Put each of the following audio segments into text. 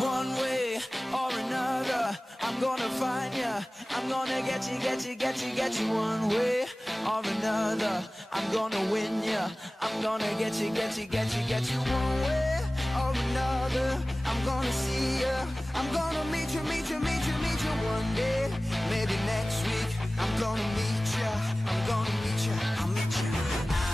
One way or another, I'm gonna find ya. I'm gonna get you, get you, get you, get you. One way or another, I'm gonna win ya. I'm gonna get you, get you, get you, get you. One way or another, I'm gonna see ya. I'm gonna meet you, meet you, meet you, meet you one day. Maybe next week, I'm gonna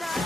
night.